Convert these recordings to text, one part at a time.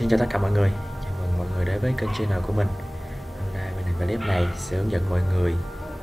xin chào tất cả mọi người. Chào mừng mọi người đến với kênh channel của mình. Hôm nay mình làm clip này sẽ hướng dẫn mọi người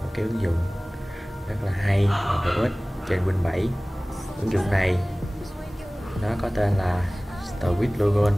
một cái ứng dụng rất là hay và hữu ích trên Win 7 Ứng dụng này, nó có tên là Stowit Logon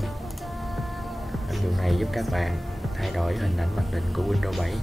Ứng dụng này giúp các bạn thay đổi hình ảnh mặc định của Windows 7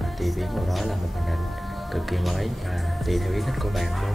và tùy biến vào đó là một hình ảnh cực kỳ mới và tùy theo ý thích của bạn muốn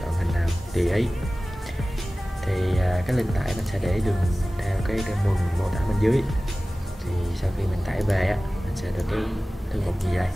chọn hình nào, tùy ý thì à, cái link tải mình sẽ để đường theo cái, đường mô, mô tả bên dưới. Thì sau khi mình tải về á mình sẽ được cái thư mục gì đây?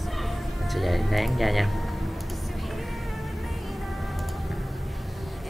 Mình sẽ giải nán ra nha.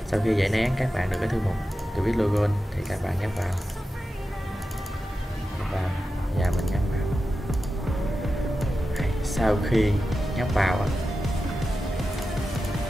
Sau khi giải nán các bạn được cái thư mục từ viết logo thì các bạn nhấp vào. Và và mình nhấp vào. Sau khi nhấp vào á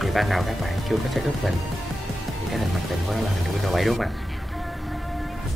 thì ban đầu các bạn chưa có setup mình cái hình mặt định của nó là hình Windows 7 đúng không ạ?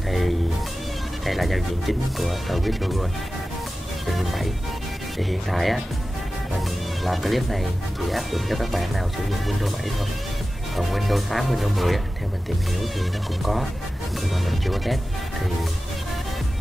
Thì đây là giao diện chính của tờ viết Google Windows 7 thì hiện tại á mình làm clip này chỉ áp dụng cho các bạn nào sử dụng Windows 7 thôi. Còn Windows 8, Windows 10 á, theo mình tìm hiểu thì nó cũng có nhưng mà mình chưa có test. Thì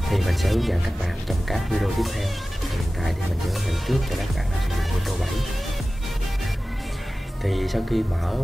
thì mình sẽ hướng dẫn các bạn trong các video tiếp theo. Hiện tại thì mình sẽ hướng dẫn trước cho các bạn sử dụng Windows 7 thì sau khi mở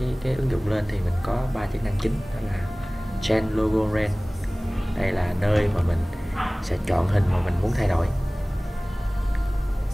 cái cái ứng dụng lên thì mình có ba chức năng chính, đó là change logo ren đây là nơi mà mình sẽ chọn hình mà mình muốn thay đổi.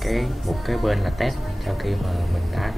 Cái, một cái bên là test sau khi mà mình đã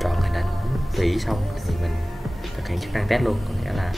chọn hình ảnh tùy xong thì mình thực hiện chức năng test luôn. Có nghĩa là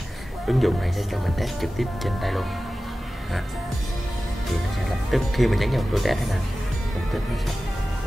ứng dụng này sẽ cho mình test trực tiếp trên tay luôn. À. thì nó sẽ lập tức, khi mình nhấn vào tôi test thế nào lập tức nó sẽ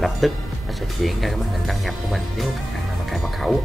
lập tức nó sẽ chuyển ra cái màn hình đăng nhập của mình nếu các bạn nào mà cài mật khẩu.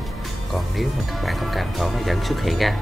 Còn nếu mà các bạn không cài mật khẩu nó vẫn xuất hiện ra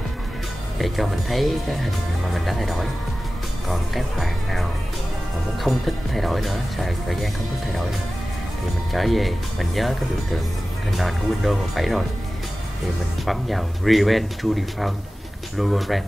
để cho mình thấy cái hình mà mình đã thay đổi. Còn các bạn nào mà muốn không thích thay đổi nữa, xài thời gian không thích thay đổi nữa, thì mình trở về, mình nhớ cái biểu tượng hình nền của Windows 7 rồi. Thì mình bấm vào Revent to Default Logo Ren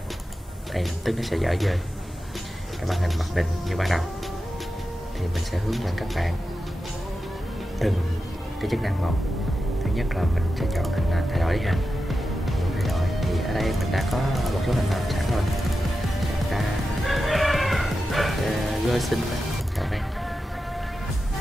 thì tức nó sẽ dở dơi. Cái màn hình mặc định như ban đầu. Thì mình sẽ hướng dẫn các bạn từng cái chức năng một. Thứ nhất là mình sẽ chọn hình nền thay đổi đi ha. Thay đổi thì ở đây mình đã có một số hình nền sẵn rồi. Chúng ta gơ sinh chọn đây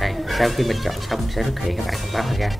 này. Sau khi mình chọn xong sẽ xuất hiện các bạn thông báo này ra.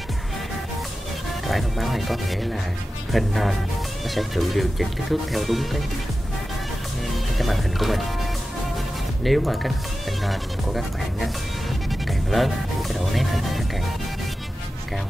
Các bạn thông báo này có nghĩa là hình nền nó sẽ tự điều chỉnh kích thước theo đúng cái cái màn hình của mình. Nếu mà các hình nền của các bạn á, càng lớn thì cái độ nét hình nó càng cao.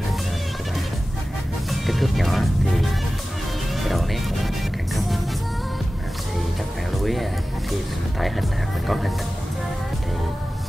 Nên của bạn kích thước nhỏ thì cái độ nét của nó càng thấp. À, thì các bạn lưu ý khi mình tải hình hoặc mình có hình thì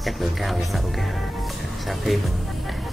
chất lượng cao vẫn là ok hơn. À, sau khi mình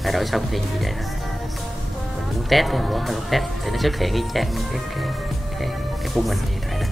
thay đổi xong thì như vậy đó. Mình muốn test thì mình muốn test thì nó xuất hiện cái trang cái cái cái cái của mình hiện tại đây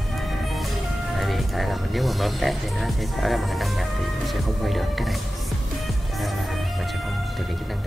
tại vì tại là mình nếu mà bấm test thì nó sẽ tạo ra màn hình đăng nhập thì nó sẽ không quay được cái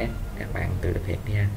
test các bạn tự thực hiện đi ha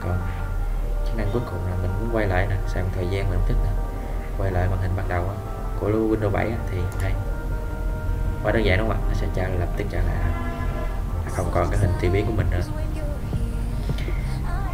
còn chức năng cuối cùng là mình muốn quay lại nè sang thời gian mình thích nè. Quay lại màn hình ban đầu của Windows 7 thì đây quá đơn giản đúng không ạ? Nó sẽ trả lập tức trả lại không còn cái hình tùy biến của mình nữa.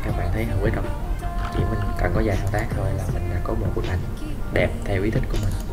Các bạn thấy hữu ích không? Chỉ mình cần có vài thao tác thôi là mình đã có một bức ảnh đẹp theo ý thích của mình.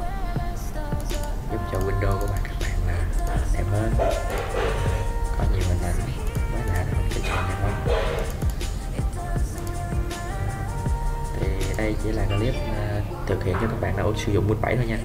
Đây chỉ là clip uh, thực hiện cho các bạn đã sử dụng Win 7 thôi nha.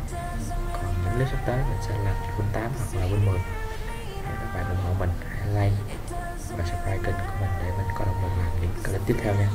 Còn những clip sắp tới mình sẽ làm Win 8 hoặc là Win 10 Nếu các bạn ủng hộ mình hãy like và subscribe kênh của mình để mình có động lực làm những clip tiếp theo nha.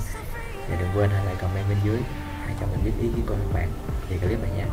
Và đừng quên hãy like comment bên dưới hãy cho mình biết ý kiến của các bạn về clip này nha.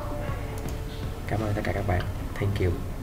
Cảm ơn tất cả các bạn. Thank you.